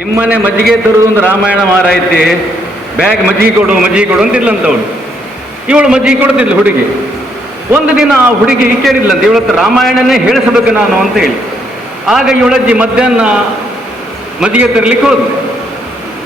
ನಿಮ್ಮನೆ ಮಜ್ಜಿಗೆ ತರುವುದು ಒಂದು ರಾಮಾಯಣ ಮಾರಾಯ್ತಿ ಬ್ಯಾಗ್ ಮಜ್ಜಿಗೆ ಕೊಡು ಮಜ್ಜಿಗೆ ಕೊಡು ಅಂತಿದ್ಲಂತವಳು. ಇವಳು ಮಜ್ಜಿಗೆ ಕೊಡ್ತಿದ್ಲು ಹುಡುಗಿ. ಒಂದು ದಿನ ಆ ಹುಡುಗಿ ಕೇಳಿದ್ಲಂತ, ಇವಳ ಇವಳತ್ತ ರಾಮಾಯಣನೇ ಹೇಳಿಸಬೇಕು ನಾನು ಅಂತ ಹೇಳಿ. ಆಗ ಇವಳಜ್ಜಿ ಮಧ್ಯಾಹ್ನ ಮಜ್ಜಿಗೆ ತರಲಿಕ್ಕೆ ಹೋದ್ಲು.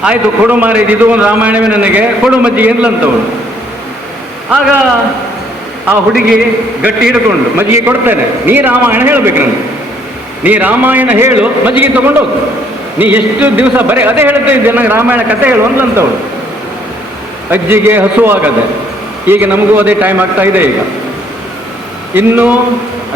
ಆಯಿತು, ಕೊಡು ಮಾರಿ, ಇದು ಒಂದು ರಾಮಾಯಣವೇ ನನಗೆ, ಕೊಡು ಮಜ್ಜಿಗೆ ಅಂದ್ಲಂತವಳು. ಆಗ ಆ ಹುಡುಗಿ ಗಟ್ಟಿ ಹಿಡ್ಕೊಂಡು, ಮಜ್ಜಿಗೆ ಕೊಡ್ತೇನೆ, ನೀ ರಾಮಾಯಣ ಹೇಳಬೇಕು ನನಗೆ ನೀ ರಾಮಾಯಣ ಹೇಳು, ಮಜ್ಜಿಗೆ ತಗೊಂಡು ಹೋಗು. ನೀ ಎಷ್ಟು ದಿವಸ ಬರೀ ಅದೇ ಹೇಳ್ತಾ ಇದ್ದೆ ನನಗೆ ರಾಮಾಯಣ ಕಥೆ ಹೇಳು ಅಂದ್ಲಂತವಳು. ಅಜ್ಜಿಗೆ ಹಸುವಾಗದೆ ಈಗ ನಮಗೂ ಅದೇ ಟೈಮ್ ಆಗ್ತಾ ಇದೆ ಈಗ. ಇನ್ನು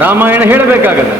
ರಾಮಾಯಣ ಹೇಳಬೇಕಾಗದೆ,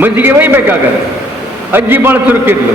ಮಜ್ಜಿಗೆ ಒಯ್ಬೇಕಾಗದೆ, ಅಜ್ಜಿ ಭಾಳ ಚುರುಕಿದ್ಲು.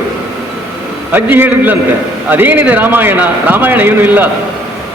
ಅಜ್ಜಿ ಹೇಳಿದ್ಲಂತೆ, ಅದೇನಿದೆ ರಾಮಾಯಣ? ರಾಮಾಯಣ ಏನು ಇಲ್ಲ.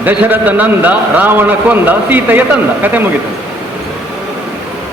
ದಶರಥ ನಂದ, ರಾವಣ ಕೊಂದ, ಸೀತೆಯ ತಂದ. ಕತೆ ಮುಗಿತು.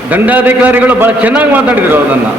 ದಂಡಾಧಿಕಾರಿಗಳು ಭಾಳ ಚೆನ್ನಾಗಿ ಮಾತಾಡಿದರು ಅದನ್ನು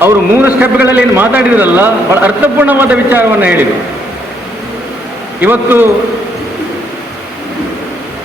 ಅವರು ಮೂರು ಸ್ಟೆಪ್ಗಳಲ್ಲಿ ಏನು ಮಾತಾಡಿದ್ರಲ್ಲ, ಬಹಳ ಅರ್ಥಪೂರ್ಣವಾದ ವಿಚಾರವನ್ನು ಹೇಳಿದರು. ಇವತ್ತು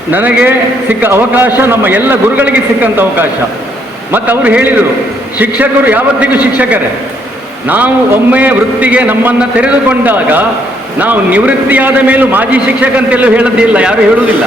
ನನಗೆ ಸಿಕ್ಕ ಅವಕಾಶ, ನಮ್ಮ ಎಲ್ಲ ಗುರುಗಳಿಗೆ ಸಿಕ್ಕಂಥ ಅವಕಾಶ. ಮತ್ತು ಅವರು ಹೇಳಿದರು, ಶಿಕ್ಷಕರು ಯಾವತ್ತಿಗೂ ಶಿಕ್ಷಕರೇ, ನಾವು ಒಮ್ಮೆ ವೃತ್ತಿಗೆ ನಮ್ಮನ್ನು ತೆರೆದುಕೊಂಡಾಗ ನಾವು ನಿವೃತ್ತಿಯಾದ ಮೇಲೂ ಮಾಜಿ ಶಿಕ್ಷಕ ಅಂತೆಲ್ಲೂ ಹೇಳೋದಿಲ್ಲ, ಯಾರು ಹೇಳುವುದಿಲ್ಲ.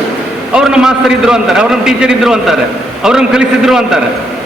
ಅವ್ರನ್ನ ಮಾಸ್ತರ್ ಇದ್ರು ಅಂತಾರೆ ಅವ್ರನ್ನ ಟೀಚರ್ ಇದ್ರು ಅಂತಾರೆ ಅವ್ರನ್ನ ಕಲಿಸಿದ್ರು ಅಂತಾರೆ.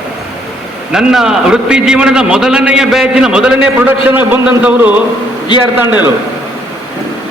ನನ್ನ ವೃತ್ತಿ ಜೀವನದ ಮೊದಲನೆಯ ಬ್ಯಾಚಿನ ಮೊದಲನೇ ಪ್ರೊಡಕ್ಷನ್ ಬಂದಂಥವರು ಜಿ ಆರ್ ತಾಂಡೇಲು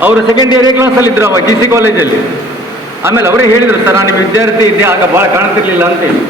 ಅವರು ಸೆಕೆಂಡ್ ಇಯರ್ ಕ್ಲಾಸಲ್ಲಿ ಇದ್ರು ಅವಾಗ ಜಿ ಸಿ ಕಾಲೇಜಲ್ಲಿ ಆಮೇಲೆ ಅವರೇ ಹೇಳಿದರು, ಸರ್, ನಾನು ವಿದ್ಯಾರ್ಥಿ ಇದ್ದೆ, ಆಗ ಭಾಳ ಕಾಣ್ತಿರ್ಲಿಲ್ಲ ಅಂತ ಹೇಳಿ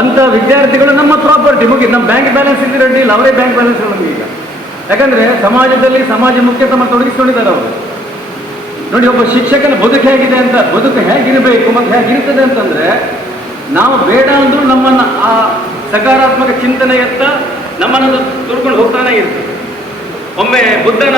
ಅಂಥ ವಿದ್ಯಾರ್ಥಿಗಳು ನಮ್ಮ ಪ್ರಾಪರ್ಟಿ ಮುಗಿ, ನಮ್ಮ ಬ್ಯಾಂಕ್ ಬ್ಯಾಲೆನ್ಸ್ ಇದ್ದಿರಲಿಲ್ಲ ಅವರೇ ಬ್ಯಾಂಕ್ ಬ್ಯಾಲೆನ್ಸ್ ನಮಗೆ ಈಗ. ಯಾಕಂದ್ರೆ ಸಮಾಜದಲ್ಲಿ ಸಮಾಜ ಮುಖ್ಯ ತಮ್ಮ ತೊಡಗಿಸ್ಕೊಂಡಿದ್ದಾರೆ ಅವರು. ನೋಡಿ, ಒಬ್ಬ ಶಿಕ್ಷಕನ ಬದುಕು ಹೇಗಿದೆ ಅಂತ, ಬದುಕು ಹೇಗಿರಬೇಕು, ಮತ್ತು ಹೇಗಿರ್ತದೆ ಅಂತಂದ್ರೆ, ನಾವು ಬೇಡ ಅಂದರೂ ನಮ್ಮನ್ನ ಆ ಸಕಾರಾತ್ಮಕ ಚಿಂತನೆಯತ್ತ ನಮ್ಮನ್ನು ತುರ್ಕೊಂಡು ಹೋಗ್ತಾನೆ ಇರ್ತದೆ ಒಮ್ಮೆ ಬುದ್ಧನ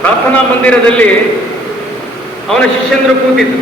ಪ್ರಾರ್ಥನಾ ಮಂದಿರದಲ್ಲಿ ಅವನ ಶಿಷ್ಯಂದರು ಕೂತಿದ್ರು.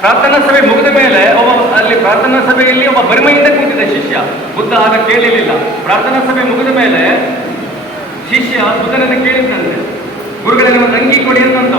ಪ್ರಾರ್ಥನಾ ಸಭೆ ಮುಗಿದ ಮೇಲೆ ಒಬ್ಬ ಅಲ್ಲಿ ಪ್ರಾರ್ಥನಾ ಸಭೆಯಲ್ಲಿ ಒಬ್ಬ ಬರಿಮೆಯಿಂದ ಕೂತಿದ್ದ ಶಿಷ್ಯ. ಬುದ್ಧ ಆಗ ಕೇಳಿರಲಿಲ್ಲ. ಪ್ರಾರ್ಥನಾ ಸಭೆ ಮುಗಿದ ಮೇಲೆ ಶಿಷ್ಯ ಬುದ್ಧನನ್ನು ಕೇಳಿದ್ದಂತೆ ಗುರುಗಳೇ ನಮ್ಮ ಅಂಗಿ ಕೊಡಿ ಅಂತ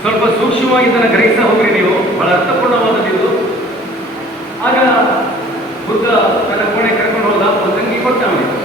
ಸ್ವಲ್ಪ ಸೂಕ್ಷ್ಮವಾಗಿ ಇದನ್ನು ಗ್ರಹಿಸ ಹೋಗ್ರಿ ನೀವು. ಬಹಳ ಅರ್ಥಪೂರ್ಣವಾದದ್ದು ಆಗ ಬುದ್ಧ ತನ್ನ ಕೋಣೆ ಕರ್ಕೊಂಡು ಹೋದ ಒಂದು ಅಂಗಿ ಕೊಟ್ಟ ಅವನಿಗೆ.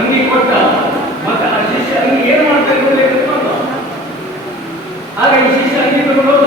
ಅಂಗಿ ಕೊಟ್ಟ ಮತ್ತೆ ಆ ಶಿಷ್ಯ ಅಂಗಿ ಏನು ಮಾಡ್ತಾ ಇರ್ಬೋದು ಅಂದ. ಆಗ ಈ ಶಿಷ್ಯ ಅಂಗಿ ತಗೊಂಡು ಹೋದ.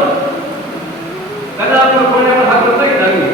ಕದಾಪುರ ಕೋಣೆ ಒಳಗೆ ಹಾಕೊಳ್ತಾ ಇದ್ದ ಅಂಗಿ.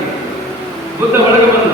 ಬುದ್ಧ ಒಳಗೆ ಬಂದ.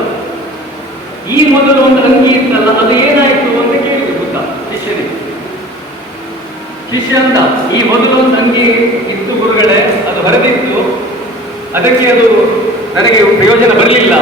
ಈ ಮೊದಲು ಒಂದು ಅಂಗಿ ಇತ್ತಲ್ಲ, ಅದು ಏನಾಯಿತು ಅಂತ ಕೇಳಿದ್ರು ಬುದ್ಧ, ಶಿಷ್ಯನಿಗೆ. ಶಿಷ್ಯ ಅಂತ ಈ ಮೊದಲು ಒಂದು ಅಂಗಿ ಇತ್ತು ಗುರುಗಳೇ ಅದು ಹೊರದಿತ್ತು ಅದಕ್ಕೆ ಅದು ನನಗೆ ಪ್ರಯೋಜನ ಬರಲಿಲ್ಲ.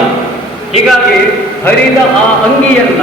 ಹೀಗಾಗಿ ಹರಿದ ಆ ಅಂಗಿಯನ್ನ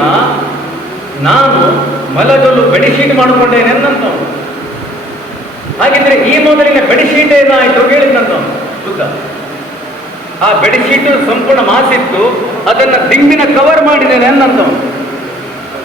ನಾನು ಮಲಗಲು ಬೆಡಿಶೀಟ್ ಮಾಡಿಕೊಂಡೇನೆ ಅಂತ ಹಾಗಿದ್ರೆ ಈ ಮೊದಲಿನ ಬೆಡಿಶೀಟ್ ಏನಾಯಿತು ಕೇಳಿದ್ನಂತ ಬುದ್ಧ. ಆ ಬೆಡ್ಶೀಟ್ ಸಂಪೂರ್ಣ ಮಾಸಿತ್ತು, ಅದನ್ನ ದಿಂಬಿನ ಕವರ್ ಮಾಡಿದ್ದೇನೆ ಅನ್ನಂತವನು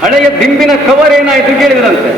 ಹಳೆಯ ದಿಂಬಿನ ಕವರ್ ಏನಾಯಿತು ಕೇಳಿದ್ರಂತೆ.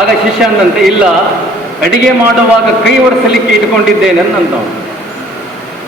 ಆಗ ಶಿಷ್ಯ ಅಂದಂತೆ ಇಲ್ಲ, ಅಡಿಗೆ ಮಾಡುವಾಗ ಕೈ ಒರೆಸಲಿಕ್ಕೆ ಇಟ್ಕೊಂಡಿದ್ದೇನೆ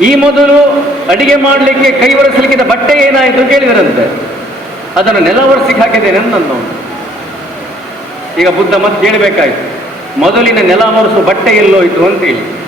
ಈ ಮೊದಲು ಅಡಿಗೆ ಮಾಡಲಿಕ್ಕೆ ಕೈ ಒರೆಸಲಿಕ್ಕಿದ್ದ ಬಟ್ಟೆ ಏನಾಯಿತು ಕೇಳಿದರಂತೆ. ಅದನ್ನು ನೆಲ ಒರೆಸಿಗೆ ಹಾಕಿದ್ದೇನೆ ನನ್ನ ಈಗ ಬುದ್ಧ ಮತ್ತೆ ಕೇಳಬೇಕಾಯಿತು. ಮೊದಲಿನ ನೆಲ ಒರೆಸು ಬಟ್ಟೆ ಎಲ್ಲೋಯಿತು ಅಂತೇಳಿ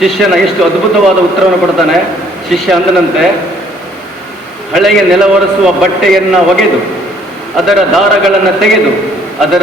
ಶಿಷ್ಯನ ಎಷ್ಟು ಅದ್ಭುತವಾದ ಉತ್ತರವನ್ನು ಕೊಡ್ತಾನೆ. ಶಿಷ್ಯ ಅಂದನಂತೆ, ಹಳೆಯ ನೆಲ ಒರೆಸುವ ಬಟ್ಟೆಯನ್ನು ಒಗೆದು, ಅದರ ದಾರಗಳನ್ನು ತೆಗೆದು, ಅದರ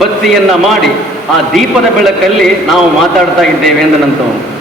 ಬತ್ತಿಯನ್ನು ಮಾಡಿ, ಆ ದೀಪದ ಬೆಳಕಲ್ಲಿ ನಾವು ಮಾತಾಡ್ತಾ ಇದ್ದೇವೆ ಎಂದನಂತವನು